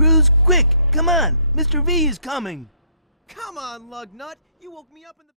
Cruz, quick! Come on! Mr. V is coming! Come on, Lugnut. You woke me up in the...